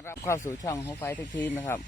้อนรับเข้าสู่ช่องของไฟทุกทีมนะครับ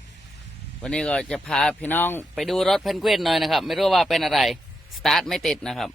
วันนี้ก็จะพาพี่น้องไปดูรถเพนกวินหน่อยนะครับ ไม่รู้ว่าเป็นอะไรสตาร์ทไม่ติดนะครับ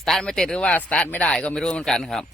สตาร์ทไม่ติดหรือว่าสตาร์ทไม่ได้ก็ไม่รู้เหมือนกันครับ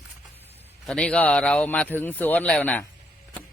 ตอนนี้ก็เรามาถึงสวนแล้วนะ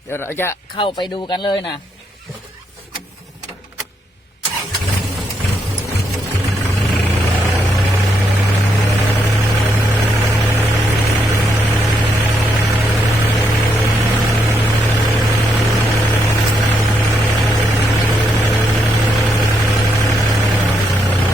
เดี๋ยวเราจะเข้าไปดูกันเลยนะ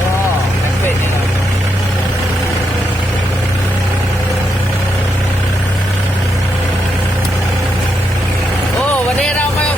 ก็ไม่เป็นนะครับโอ้วันนี้เรามา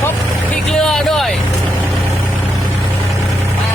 พบพี่เกลือด้วยมา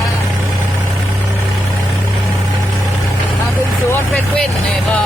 มาถึงส วินนี่ก็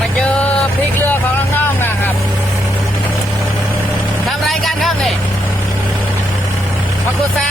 มาเจอพี่เกลือของน้องๆนะครับทำไรกันครับนี่พักกุศะ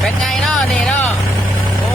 เป็นไงเนาะนี่เนาะโอ้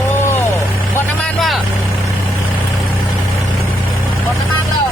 หมดน้ำมันวะหมดน้ำมันแล้ว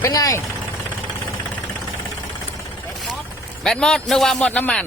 เป็นไง แบตหมดนึกว่าหมดน้ำมัน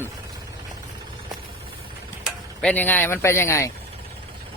เป็นยังไงมันเป็นยังไง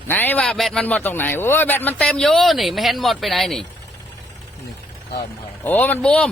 ไหนว่าแบตมันหมดตรงไหนโอ้ยแบตมันเต็มอยู่นี่ ไม่เห็นหมดไปไหนนี่นี่ข้ามครับโอ้มันบวม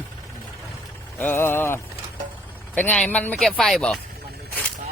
เออเออเออเป็นไงมันไม่เก็บไฟบ่มันไม่เก็บไฟ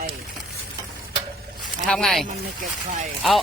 ทำไงมันไม่เก็บไฟเอา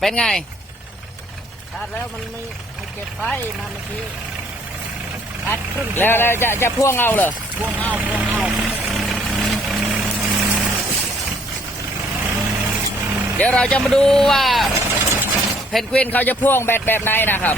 เป็นไงชาร์จแล้วมันไม่ไม่เก็บไฟมาเมื่อกี้ชา ร์จครึ่งแล้วแล้วจะจะพ่วงเอาเหรอพวงเอาพวงเอาเดี๋ยวเราจะมาดูว่าเพนกวินเขาจะพ่วงแบตแบบไหนนะครับ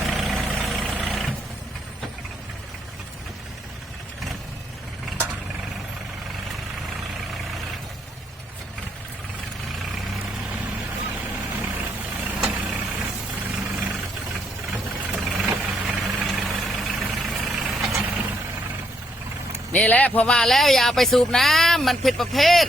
นี่แหละผมว่าแล้วอย่าไปสูบน้ำมันผิดประเภท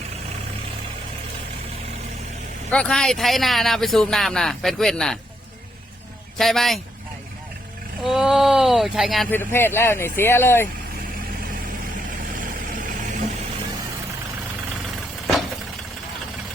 ก็ให้ไทยนานะไปสูบน้ำนะเป็นเวียนนะใช่ไหมใช่โอ้ใช้งานผิดประเภทแล้วนี่เสียเลย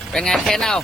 เป็นไงแค่เอา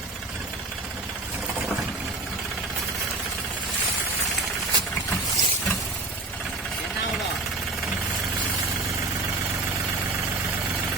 เดี๋ยวเอาหรอ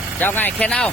จะ เอาไงแค่เอา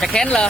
จะเค้นเหรอ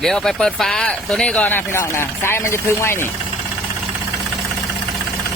เดี๋ยวไปเปิดฟ้าตัวนี้ก่อนนะพี่น้องนะซ้ายมันจะพึงไว้นี่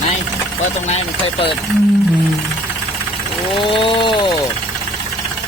ไหนเปิดตรงไหนมันเคยเปิด โอ้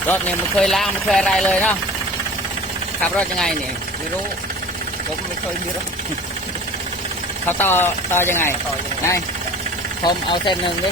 รถเนี่ยมันเคยล้างมันเคยอะไรเลยเนาะขับรถยังไงเนี่ยไม่รู้ผมไม่เคยมีรถเขาต่อต่อยังไงต่อยังไง นายผมเอาเส้นหนึ่งดิ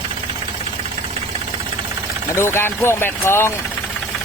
มาดูการพ่วงแบตของ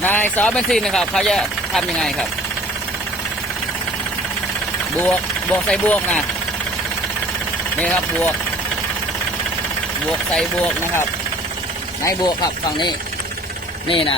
นายซอเบนซินนะครับ เขาจะทำยังไงครับ บวกบวกใส่บวกนะนี่ครับบวก บวกใส่บวกนะครับไหนบวกครับฝั่งนี้ นี่นะ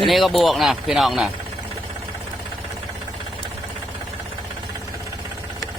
อันนี้ก็บวกนะพี่น้องนะ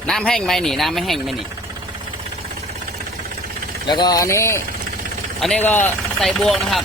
น้ำแห้งไหมนี่ น้ำไม่แห้งไหมนี่ แล้วก็อันนี้ อันนี้ก็ใส่บวกนะครับ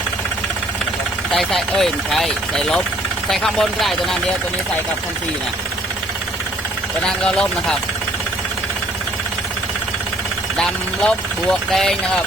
ใส่ใส่เอ้ยไม่ใช่ใส่ลบ ใส่ข้างบนก็ได้ตัวนั้นเดียวตัวนี้ใส่กับคันซีนะตัวนั้นก็ลบนะครับดำลบบวกแดงนะครับ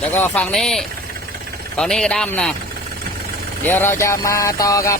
แล้วก็ฝั่งนี้ฝั่งนี้ก็ดำนะ เดี๋ยวเราจะมาต่อกับ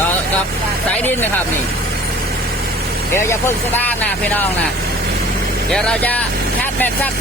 ต่อกับสายดินนะครับนี่ ดี๋ยวจะเพิ่งสตาร์ทนะพี่น้องนะเดี๋ยวเราจะชาร์จแบตสัก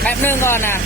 แป๊บหนึงก่อนนะ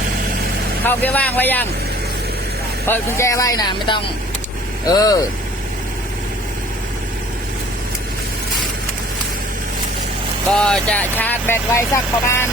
เข้าเกียร์ว่างไว้ยังเปิดกุญแจไว้นะไม่ต้อง เออก็จะชาร์จแบตไว้สักประมาณ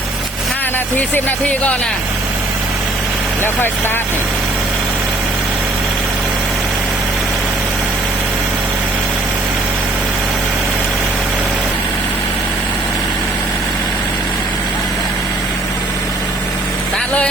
5 นาที 10 นาทีก่อนนะแล้วค่อยสตาร์ท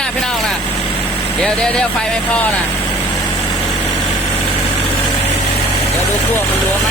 นี่เดี๋ยวเดี๋ยวเดี๋ยวไฟไม่พอนะเดี๋ยวดูขั้วมันรัวไหม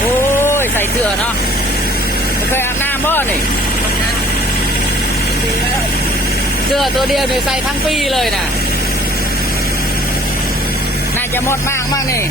โอ้ยใส่เสื้อเนาะไม่เคยอาบน้ำบ่นี่เสื้อตัวเดียวนี่ใส่ทั้งปีเลยนะน่า จะหมดมากมากนี่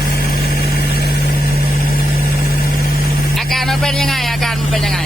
อาการมันเป็นยังไง อาการมันเป็นยังไง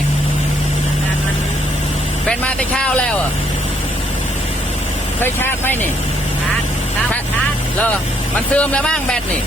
งานมันเป็นมาแต่เช้าแล้วเหรอเคยชาร์จไหมนี่ชาร์จชาร์จชาร์จเลอมันเสื่อมแล้วบ้างแบตนี่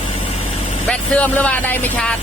แบตเสื่อมหรือว่าใดไม่ชาร์จ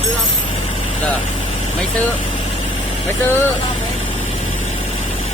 เสื่อมเลอไม่ซื้อ ไม่ซื้อ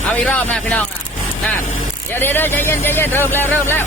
เอาอีกรอบนะพี่น้องนะนั่นเดี๋ยวเดี๋ยวเดี๋ยวใจเย็นใจเย็นเริ่มแล้วเริ่มแล้ว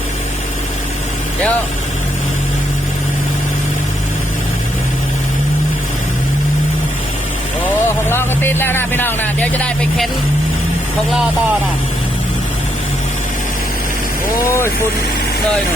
เดี๋ยวโอ้หกล้อก็ติดแล้วนะพี่น้องนะเดี๋ยวจะได้ไปเข็นหกล้อต่อนะโอ้ยฝุ่นเลยหนู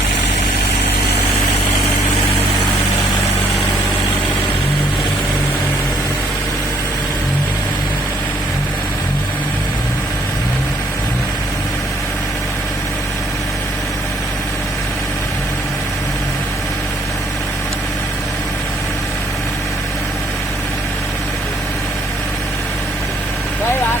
ไว้บ้าน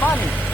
แบตเสื่อมบ้าน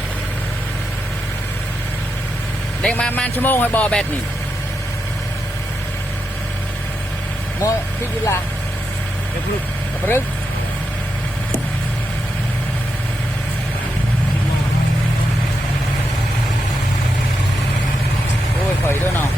เด้งมาประมาณชั่วโมงให้บอแบตนี่โมที่ยิลาเดี๋ยวพึ่งกับรึกโอ้ยถอยด้วยเนาะ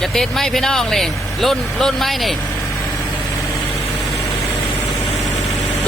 จะติดไหมพี่น้องนี่รุ่นรุ่นไหมนี่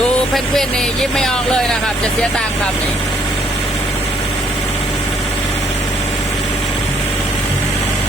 ดูเพนกวินนี่ยิ้มไม่ออกเลยนะครับ จะเสียตังค์ครับนี่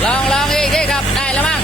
ลองลองอีกทีครับได้แล้วมั้ง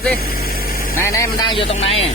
กูสิไหนไหนมันดังอยู่ตรงไหนอะ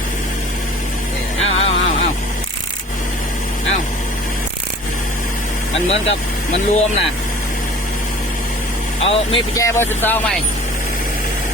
เอาเอาเอาเอาเอามันเหมือนกับมันรวมนะเอามีกุญแจเบอร์สิบสองไหม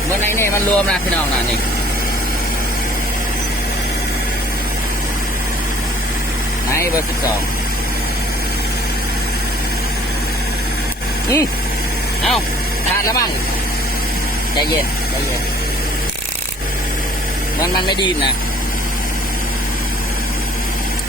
เหมือนไอ้นี่มันรวมนะพี่น้องนะนี่ไหนเบอร์สิบสองอืมเอาขาดแล้วบ้งใจเย็นใจเย็น มันมันไม่ดีนะ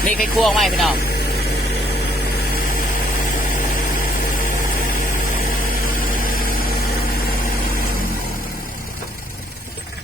มีใครควไหมพี่น้อง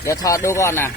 เดี๋ยวถอดดูก่อนนะ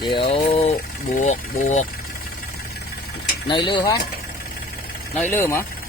เดี๋ยวบวกบวกเนลือไหมเนลือมั้ย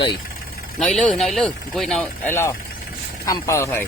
จีเนยลือเนยลือคุยเนยไอ้รอทำเปิดเลย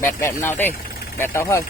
แบตแบต nào đi แบต to hơn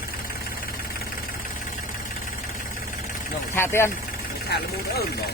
ขาเตือนไม่ขาดระบุเอิ่มหรอก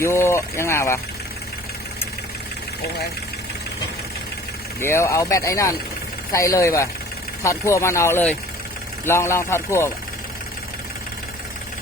อยู่ยังไงวะ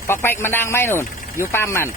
ปอกเลยลองลองถอดขั้วปอกแป๊กมันดังไหมหนุนอยู่ปั๊มมัน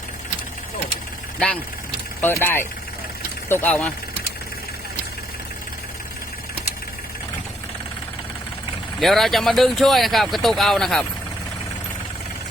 ดัง เปิดได้ ตุกเอามาเดี๋ยวเราจะมาดึงช่วยนะครับ กระตุกเอานะครับ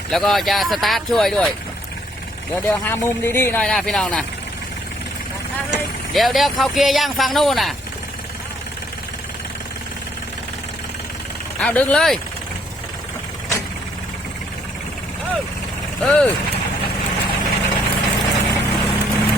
แล้วก็จะสตาร์ทช่วยด้วย เดี๋ยวเดี๋ยวหามุมดีๆหน่อยนะพี่น้องนะเดี๋ยวเดี๋ยวเขาเกียร์ย่างฝั่งนู้นนะเอาดึงเลย เออ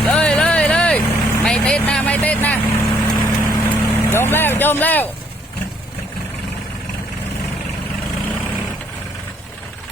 เลยเลยเลยไม่ไม่ติดนะ ไม่ติดนะ จมแล้ว จมแล้ว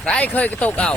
ใครเคยกระตุกเอา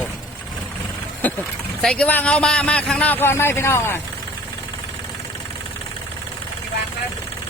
ใส่กี่วางเอามา มาข้างนอกก่อนไหมพี่น้องอะ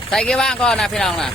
ใส่กี่วางก่อนนะพี่น้องนะ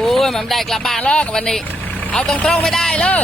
อ้ยมันไม่ได้กลับบ้านหรอกวันนี้ เอาตรงๆไม่ได้เลย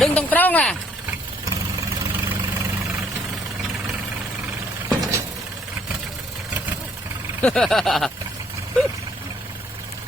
ดึงตรงๆอะ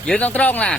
ยืนตรงๆนะ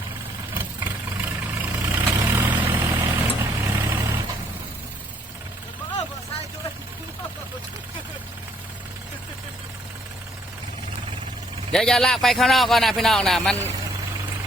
เดี๋ยวจะลากไปข้างนอกก่อนนะพี่น้องนะมัน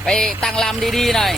ไปตั้งลำดีๆหน่อย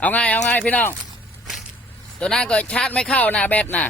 เอาไงเอาไงพี่น้อง ตัวนั้นก็ชาร์จไม่เข้านะแบตนะ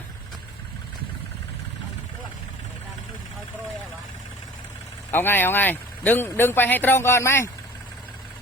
เอาไงเอาไงดึงดึงไปให้ตรงก่อนไหม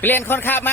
เปลี่ยนคนขับไหม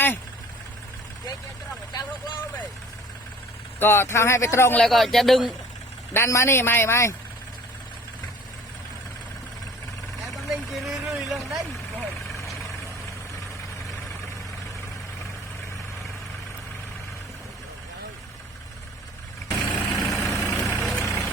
ก็ทำให้ไปตรงแล้วก็จะดึง ดันมานี่ไหมไม Em đang chỉ rưỡi rưỡi lần đấy. Rồi.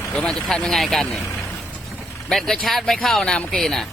หรือมันจะชาร์จยังไงกันนี่แบตก็ชาร์จไม่เข้านะเมื่อกี้นะ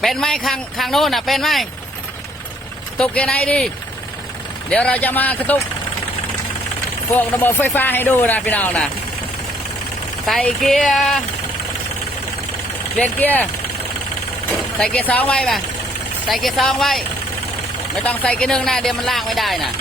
เป็นไหมข้างข้างโน้นนะเป็นไหมตุกยังไงดี เดี๋ยวเราจะมากระตุก พวกระบบไฟฟ้าให้ดูนะพี่น้องนะใส่เกียร์เปลี่ยนเกียร์ใส่เกียร์สองไว้ป่ะใส่เกียร์สองไว้ ไม่ต้องใส่เกียร์หนึ่งนะเดี๋ยวมันล่ากไม่ได้นะ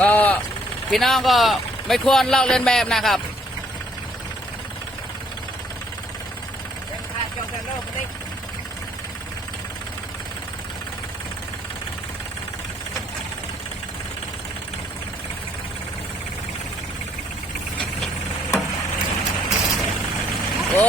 ก็พี่น้องก็ไม่ควรเลอกเลียนแบบนะครับ thả cho cái lô đi. โ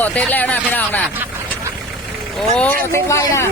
อ้ติดแล้วนะพี่น้องนะโอ้ติดไว้นะ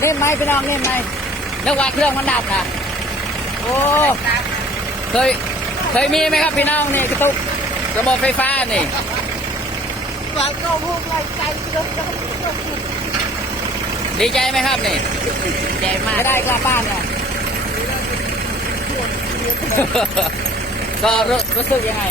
เล่นไหมพี่น้องเล่นไหมนึกว่าเครื่องมันดับนะโอ้เคยเคยมีไหมครับพี่น้องนี่กระตุกระบบไฟฟ้านี่ Và câu hôm nay cay được đâu. ดีใจไหมครับนี่ Để ไม่ mà ได้กลับบ้านนะก็รู้รู้สึกยังไง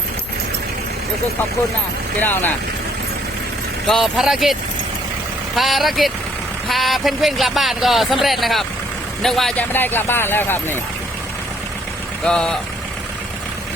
รู้สึกขอบคุณนะพี่น้องนะ ก็ภารกิจ ภารกิจพาเพนกวินกลับบ้านก็สำเร็จนะครับนึกว่าจะไม่ได้กลับบ้านแล้วครับนี่ ก็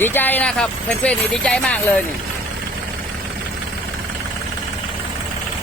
ดีใจนะครับเพนกวินนี่ดีใจมากเลยนี่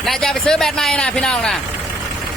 น่าจะไปซื้อแบตใหม่นะพี่น้องนะ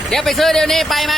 เดี๋ยวไปซื้อเดี๋ยวนี้ไปไหม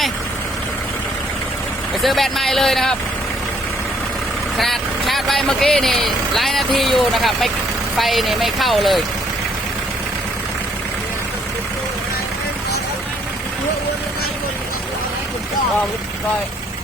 ไปซื้อแบตใหม่เลยนะครับขนาดชาร์จไปเมื่อกี้นี่หลายนาทีอยู่นะครับ ไม่ไฟนี่ไม่เข้าเลย ก็ก็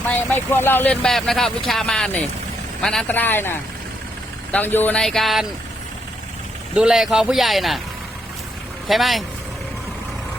ไม่ไม่ควรเล่าเลียนแบบนะครับ วิชามานนี่ มันอันตรายนะต้องอยู่ในการดูแลของผู้ใหญ่นะใช่ไหม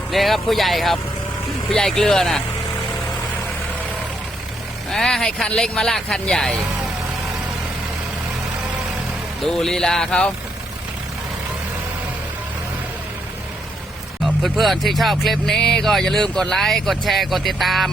เนี่ยครับผู้ใหญ่ครับ ผู้ใหญ่เกลือนะอ่าให้คันเล็กมาลากคันใหญ่ ดูลีลาเขาเพื่อนๆที่ชอบคลิปนี้ก็อย่าลืมกดไลค์ กดแชร์ กดติดตาม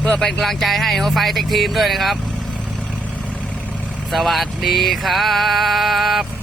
เพื่อเป็นกำลังใจให้หัวไฟเต็กทีมด้วยนะครับ สวัสดีครับ